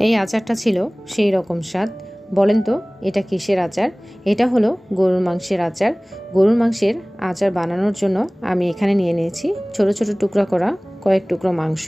এই আচারটা ছিল সেই রকম স্বাদ। বলেন তো, এটা কিসের আচার? এটা হলো গরুর মাংসের আচার। গরুর মাংসের আচার বানানোর জন্য আমি এখানে নিয়ে নিয়েছি ছোট ছোট টুকরা করা কয়েক টুকরো মাংস।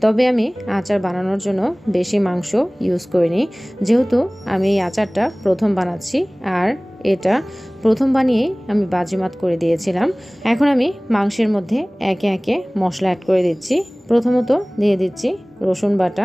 তবে আমি আচার বানানোর জন্য বেশি মাংস ইউজ করিনি। যেহেতু আমি এই আচারটা প্রথম বানাচ্ছি আর এটা প্রথম বানিয়েই আমি বাজিমাত করে দিয়েছিলাম। এখন আমি মাংসের মধ্যে একে একে মশলা অ্যাড করে দিচ্ছি। প্রথমত দিয়ে দিচ্ছি রসুন বাটা,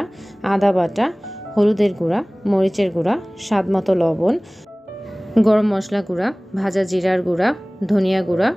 আদা বাটা, হলুদের গুঁড়া, মরিচের গুঁড়া, স্বাদ মতো লবণ, গরম মশলা গুঁড়া, ভাজা জিরার গুঁড়া, ধনিয়া গুঁড়া।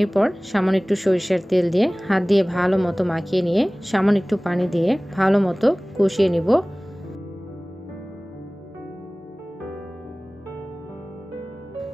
এরপর সামান্য একটু সরিষার তেল দিয়ে হাত দিয়ে ভালো মতো মাখিয়ে নিয়ে সামান্য একটু পানি দিয়ে ভালো মতো কষিয়ে নিব।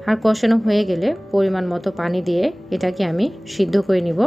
আর কষানো হয়ে গেলে পরিমাণ মতো পানি দিয়ে এটাকে আমি সিদ্ধ করে নিব।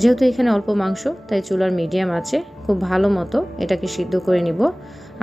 যেহেতু এখানে অল্প মাংস, তাই চুলার মিডিয়াম আছে। খুব ভালো মতো এটাকে সিদ্ধ করে নিব।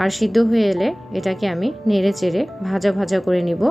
আর সিদ্ধ হয়ে এলে এটাকে আমি নেড়ে চেড়ে ভাজা ভাজা করে নিব।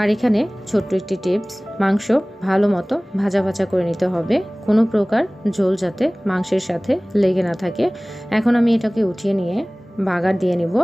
আর এখানে ছোট্ট একটি টিপস, মাংস ভালো মতো ভাজা ভাজা করে নিতে হবে। কোনো প্রকার ঝোল যাতে মাংসের সাথে লেগে না থাকে। এখন আমি এটাকে উঠিয়ে নিয়ে বাগার দিয়ে নিব।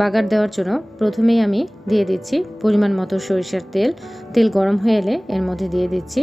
বাগার দেওয়ার জন্য প্রথমেই আমি দিয়ে দিচ্ছি পরিমাণ মতো সরিষার তেল। তেল গরম হয়ে এলে এর মধ্যে দিয়ে দিচ্ছি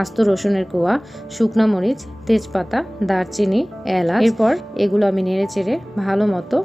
আস্ত রসুনের কোয়া, শুকনো মরিচ, তেজপাতা, দারচিনি, এলাচ। এরপর এগুলো আমি নেড়ে চেড়ে ভালো মতো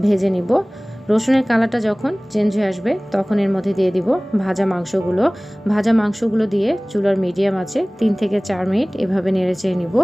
ভেজে নিব। রসুনের কালারটা যখন চেঞ্জ হয়ে আসবে, তখন এর মধ্যে দিয়ে দিব ভাজা মাংসগুলো। ভাজা মাংসগুলো দিয়ে চুলার মিডিয়াম আছে, তিন থেকে চার মিনিট এভাবে নেড়ে চেড়ে নিব।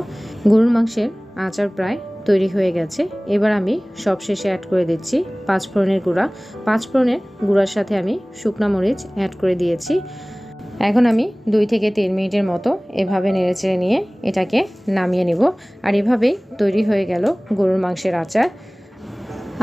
গরুর মাংসের আচার প্রায় তৈরি হয়ে গেছে। এবার আমি সবশেষে অ্যাড করে দিচ্ছি পাঁচ ফোড়নের গুঁড়া। পাঁচ ফোড়নের গুঁড়ার সাথে আমি শুকনো মরিচ অ্যাড করে দিয়েছি। এখন আমি দুই থেকে তিন মিনিটের মতো এভাবে নেড়েচেড়ে নিয়ে এটাকে নামিয়ে নেব। আর এভাবেই তৈরি হয়ে গেল গরুর মাংসের আচার।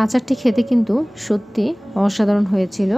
আচারটি খেতে কিন্তু সত্যি অসাধারণ হয়েছিল।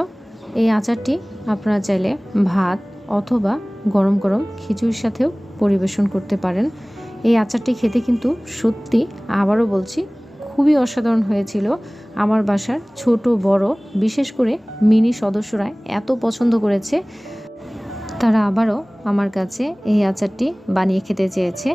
এই আচারটি আপনারা চাইলে ভাত অথবা গরম গরম খিচুড়ির সাথেও পরিবেশন করতে পারেন। এই আচারটি খেতে কিন্তু সত্যি, আবারও বলছি, খুবই অসাধারণ হয়েছিল। আমার বাসার ছোট বড়, বিশেষ করে মিনি সদস্যরা এত পছন্দ করেছে। তারা আবারও আমার কাছে এই আচারটি বানিয়ে খেতে চেয়েছে।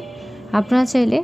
আপনারা চাইলে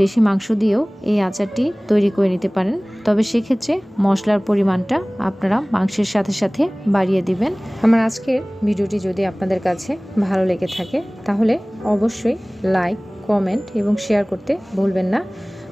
বেশি মাংস দিয়েও এই আচারটি তৈরি করে নিতে পারেন। তবে সেক্ষেত্রে মশলার পরিমাণটা আপনারা মাংসের সাথে সাথে বাড়িয়ে দিবেন। আমার আজকের ভিডিওটি যদি আপনাদের কাছে ভালো লেগে থাকে, তাহলে অবশ্যই লাইক, কমেন্ট এবং শেয়ার করতে ভুলবেন না।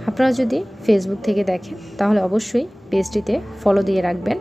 আপনারা যদি ফেসবুক থেকে দেখেন, তাহলে অবশ্যই পেজটিতে ফলো দিয়ে রাখবেন।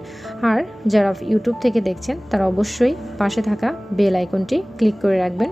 আর যারা ইউটিউব থেকে দেখছেন, তারা অবশ্যই পাশে থাকা বেল আইকনটি ক্লিক করে রাখবেন,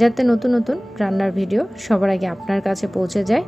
যাতে নতুন নতুন রান্নার ভিডিও সবার আগে আপনার কাছে পৌঁছে যায়।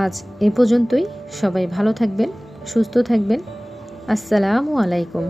আজ এ পর্যন্তই। সবাই ভালো থাকবেন, সুস্থ থাকবেন। আসসালামু আলাইকুম।